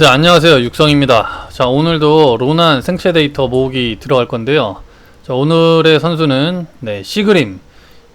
네, 안녕하세요. 육성입니다. 자, 오늘도 로난 생체 데이터 모으기 들어갈 건데요. 자, 오늘의 선수는 네, 시그림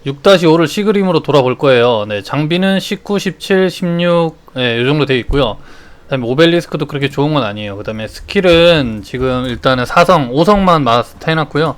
6-5를 시그림으로 돌아볼 거예요. 네, 장비는 19, 17, 16, 네, 이 정도 되어 있고요. 그다음에 오벨리스크도 그렇게 좋은 건 아니에요. 그다음에 스킬은 지금 일단은 4성, 5성만 마스터 해 놨고요.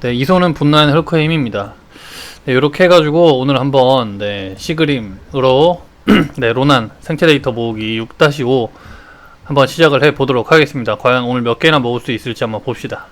네, 이손은 분노한 헐크의 힘입니다. 네, 이렇게 해 가지고 오늘 한번 네, 시그림으로 네, 로난 생체 데이터 모으기 6-5 한번 시작을 해 보도록 하겠습니다. 과연 오늘 몇 개나 먹을 수 있을지 한번 봅시다.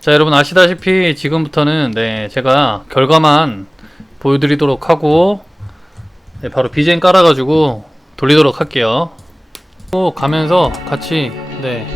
자, 여러분 아시다시피 지금부터는 네, 제가 결과만 보여드리도록 하고 네, 바로 BGM 깔아가지고 돌리도록 할게요. 또 가면서 같이 네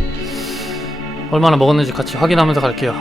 얼마나 먹었는지 같이 확인하면서 갈게요.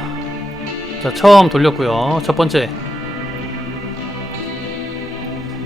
자, 처음 돌렸고요. 첫 번째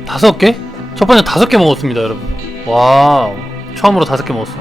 다섯 개? 첫 번째 다섯 개 먹었습니다, 여러분. 와우, 처음으로 다섯 개 먹었어.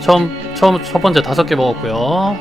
처음 처음 첫 번째 다섯 개 먹었고요.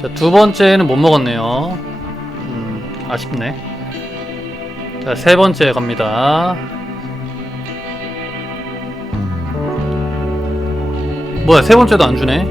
자, 두 번째는 못 먹었네요. 음, 아쉽네. 자, 세 번째 갑니다. 뭐야, 세 번째도 안 주네.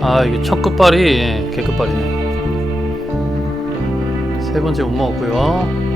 아, 이게 첫 끝발이 예, 개 끝발이네. 세 번째 못 먹었고요.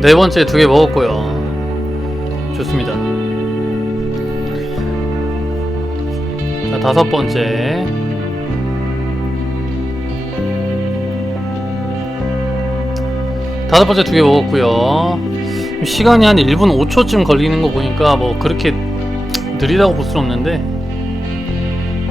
네 번째 두 개 먹었고요. 좋습니다. 자, 다섯 번째. 다섯 번째 두 개 먹었고요. 시간이 한 1분 5초쯤 걸리는 거 보니까 뭐 그렇게 느리다고 볼 수는 없는데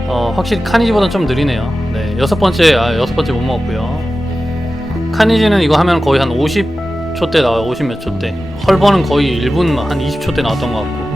어, 확실히 카니지보다는 좀 느리네요. 네, 여섯 번째, 아, 여섯 번째 못 먹었고요. 카니지는 이거 하면 거의 한 50 초대 나와요. 50 몇초 대. 헐버는 거의 1분 한 20초 대 나왔던 것 같고.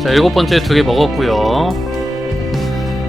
자, 일곱 번째 두 개 먹었고요.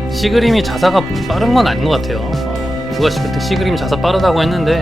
시그림이 자사가 빠른 건 아닌 것 같아요. 어, 누가 시- 그때 시그림 자사 빠르다고 했는데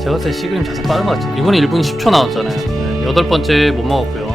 제가 봤을 때 시그림 자사 빠른 것 같아요. 이번에 1분 10초 나왔잖아요. 네, 여덟 번째 못 먹었고요.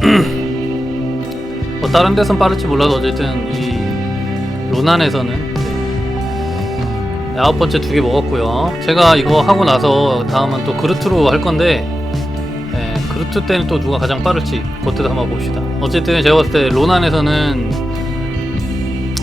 뭐 다른 데선 빠를지 몰라도 어쨌든 이 로난에서는 네, 아홉 번째 두 개 먹었고요. 제가 이거 하고 나서 다음은 또 그루트로 할 건데 네, 그루트 때는 또 누가 가장 빠를지 그때도 한번 봅시다. 어쨌든 제가 봤을 때 로난에서는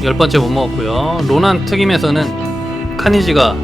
열 번째 못 먹었고요. 로난 특임에서는 카니지가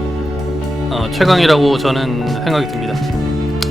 어, 최강이라고 저는 생각이 듭니다.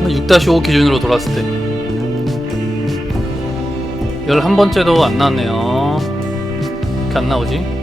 6-5 기준으로 돌았을 때 11번째도 안 나왔네요. 이렇게 안 나오지?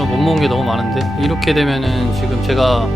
어, 못 먹은 게 너무 많은데 이렇게 되면은 지금 제가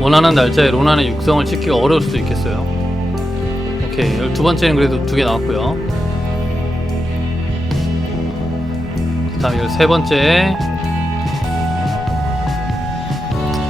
원하는 날짜에 로난의 육성을 찍기가 어려울 수도 있겠어요. 오케이 12번째는 그래도 두 개 나왔고요. 다음 13번째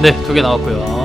네, 두 개 나왔고요.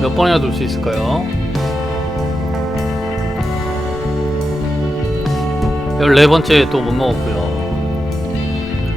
몇 번이나 돌 수 있을까요? 14번째 또 못 먹었고요.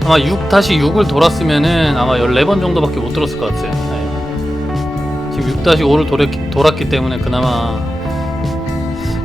아마 6-6을 돌았으면은 아마 14번 정도밖에 못 돌았을 것 같아요. 네. 지금 6-5를 돌았기, 돌았기 때문에 그나마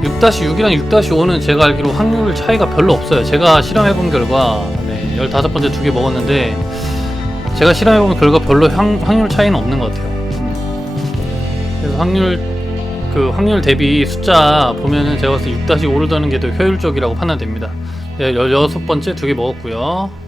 6-6이랑 6-5는 제가 알기로 확률 차이가 별로 없어요. 제가 실험해본 결과 네, 15번째 두 개 먹었는데 제가 실험해본 결과 별로 향, 확률 차이는 없는 것 같아요. 그래서 확률 그 확률 대비 숫자 보면은 제가 봤을 때 6-5를 더는 게 더 효율적이라고 판단됩니다. 네, 16번째 두 개 먹었고요.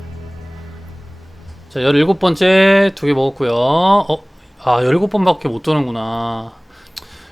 자, 17번째 두 개 먹었고요. 어? 아, 17번밖에 못 도는구나.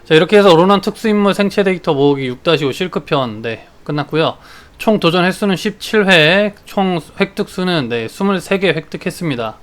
자, 이렇게 해서 로난 특수인물 생체 데이터 모으기 6-5 실크편 네, 끝났고요. 총 도전 횟수는 17회, 총 획득 수는 네, 23개 획득했습니다.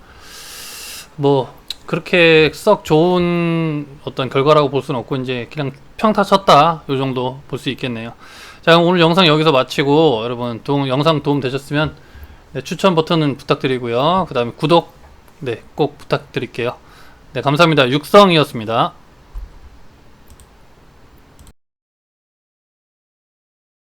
뭐 그렇게 썩 좋은 어떤 결과라고 볼 수는 없고 이제 그냥 평타 쳤다 요 정도 볼 수 있겠네요. 자 그럼 오늘 영상 여기서 마치고 여러분 도움, 영상 도움 되셨으면 네, 추천 버튼은 부탁드리고요. 그 다음에 구독 네 꼭 부탁드릴게요. 네 감사합니다. 육성이었습니다.